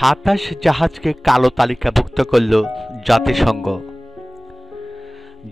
সাতাশ জাহাজকে কালো তালিকাভুক্ত করল জাতিসংঘ।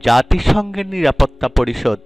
জাতিসংঘের নিরাপত্তা পরিষদ,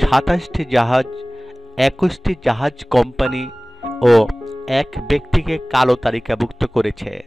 সাতাশটি জাহাজ, একুশটি জাহাজ কোম্পানি ও এক ব্যক্তিকে কালো তালিকাভুক্ত করেছে।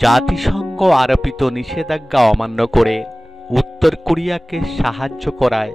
জাতিসংঘ আরোপিত নিষেধাজ্ঞা অমান্য করে উত্তর কোরিয়াকে সাহায্য করায়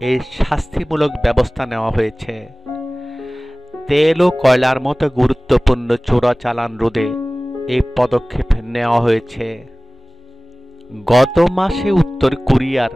এই শাস্তিমূলক ব্যবস্থা নেওয়া হয়েছে। তেল ও কয়লার মতো গুরুত্বপূর্ণ চোরাচালান রোধে এই পদক্ষেপ নেওয়া হয়েছে। গত মাসে উত্তর কোরিয়ার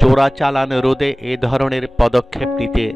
চোরাচালান রোধে এ ধরনের পদক্ষেপ নিতে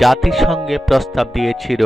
জাতিসংঘে প্রস্তাব দিয়েছিল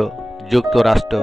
যুক্তরাষ্ট্র।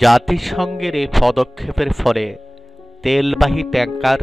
জাতিসংঘের এই পদক্ষেপের ফলে তেলবাহী ট্যাঙ্কার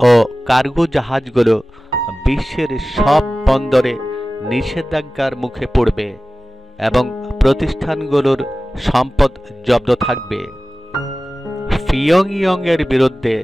ও কার্গো জাহাজগুলো বিশ্বের সব বন্দরে নিষেধাজ্ঞার মুখে পড়বে। প্রতিষ্ঠানগুলোর সম্পদ জব্দ থাকবে। ফিয়ংইয়ংয়ের বিরুদ্ধে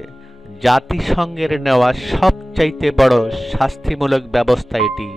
জাতিসংঘের নেওয়া সবচাইতে বড় শাস্তিমূলক ব্যবস্থা এটি।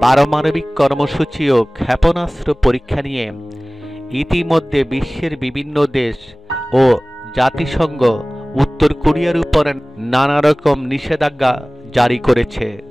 পারমাণবিক কর্মসূচি ও ক্ষেপণাস্ত্র পরীক্ষা নিয়ে ইতিমধ্যে বিশ্বের বিভিন্ন দেশ ও জাতিসংঘ উত্তর কোরিয়ার উপর নানা রকম নিষেধাজ্ঞা জারি করেছে।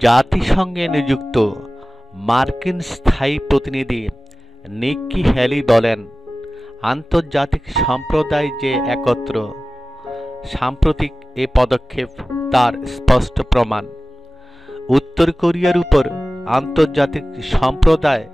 জাতিসংঘে নিযুক্ত মার্কিন স্থায়ী প্রতিনিধি নিক্কি হ্যালি বলেন, আন্তর্জাতিক সম্প্রদায় যে একত্র, সাম্প্রতিক এ পদক্ষেপ তার স্পষ্ট প্রমাণ। উত্তর কোরিয়ার উপর আন্তর্জাতিক সম্প্রদায়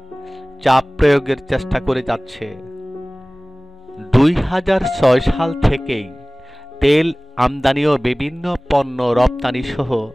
চাপ প্রয়োগের চেষ্টা করে যাচ্ছে। দুই হাজার ছয় সাল থেকেই তেল আমদানি ও বিভিন্ন পণ্য রপ্তানি সহ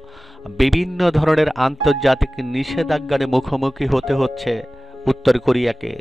বিভিন্ন ধরনের আন্তর্জাতিক নিষেধাজ্ঞার মুখোমুখি হতে হচ্ছে উত্তর কোরিয়াকে।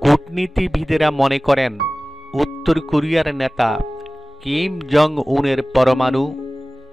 কূটনীতিবিদেরা মনে করেন, উত্তর কোরিয়ার নেতা কিম জং উনের পরমাণু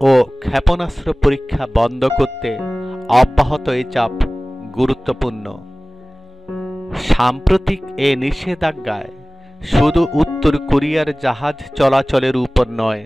ও ক্ষেপণাস্ত্র পরীক্ষা বন্ধ করতে অব্যাহত এই চাপ গুরুত্বপূর্ণ। সাম্প্রতিক এ নিষেধাজ্ঞায় শুধু উত্তর কোরিয়ার জাহাজ চলাচলের উপর নয়,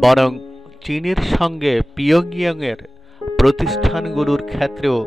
বরং চীনের সঙ্গে পিয়ংইয়ংয়ের প্রতিষ্ঠানগুলোর ক্ষেত্রেও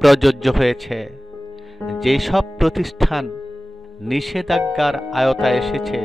প্রযোজ্য হয়েছে। যেসব প্রতিষ্ঠান নিষেধাজ্ঞার আয়তায় এসেছে,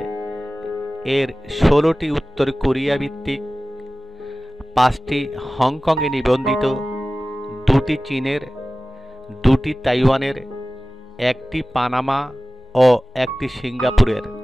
এর ষোলোটি উত্তর কোরিয়া ভিত্তিক, পাঁচটি হংকংয়ে নিবন্ধিত, দুটি চীনের, দুটি তাইওয়ানের, একটি পানামা ও একটি সিঙ্গাপুরের।